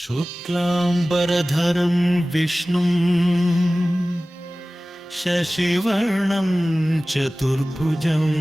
शुक्लाम्बरधरं विष्णुं शशिवर्णं चतुर्भुजम्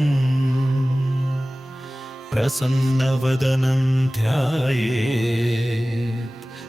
प्रसन्नवदनं ध्याये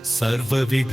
सर्वविघ्नोपशान्तये।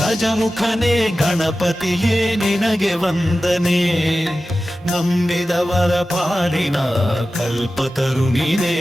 गजमुखने गणपतिये निनगे वन्दने ನಂಬಿದವರ ಪಾಲಿನ ಕಲ್ಪತರುಣಿನೇ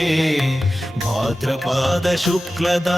ಭಾದ್ರಪಾದ ಶುಕ್ಲದ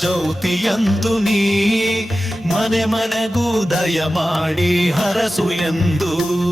ಚೌತಿಯಂದು ನೀ. ಮನೆ ಮನೆಗೂ ದಯ ಮಾಡಿ ಹರಸು ಎಂದು.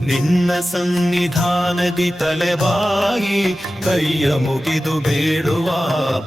ನಿನ್ನ ಸನ್ನಿಧಾನದಿ ತಲೆಬಾಗಿ ಕೈಯ ಮುಗಿದು ಬೇಡುವ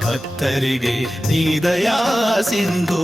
ಭಕ್ತರಿಗೆ ನೀ ದಯಾ ಸಿಂಧು.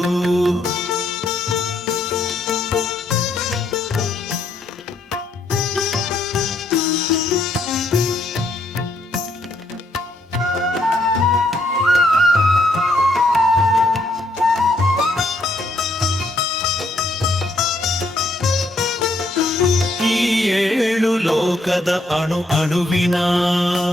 ಲೋಕದ ಅಣು ಅಣುವಿನ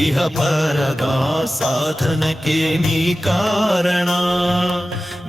ಇಹ ಪರದ ಸಾಧನಕ್ಕೆ ನೀ ಕಾರಣ.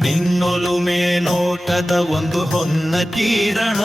ನಿನ್ನೊಲುಮೆ ನೋಟದ ಒಂದು ಹೊನ್ನ ಕಿರಣ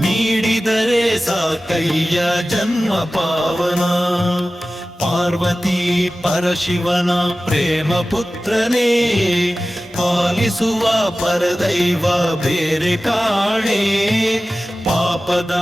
ನೀಡಿದರೆ ಸಾಕಯ್ಯ ಜನ್ಮ ಪಾವನ. ಪಾರ್ವತಿ ಪರಶಿವನ ಪ್ರೇಮ ಪುತ್ರನೇ, ಪಾಲಿಸುವ ಪರದೈವ ಬೇರೆ ಕಾಣೆ. ಪಾಪದ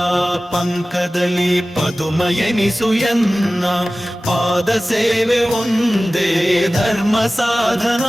ಪಂಕದಲ್ಲಿ ಪದುಮಯನಿಸು ಎನ್ನ ಪಾದ ಸೇವೆ ಒಂದೇ ಧರ್ಮ ಸಾಧನ.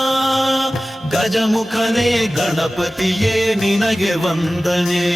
ಗಜಮುಖನೇ ಗಣಪತಿಯೇ ನಿನಗೆ ವಂದನೆ.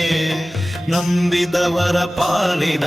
ನಂಬಿದವರ ಪಾಲಿನ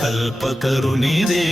ಕಲ್ಪಕರುಣಿದೆ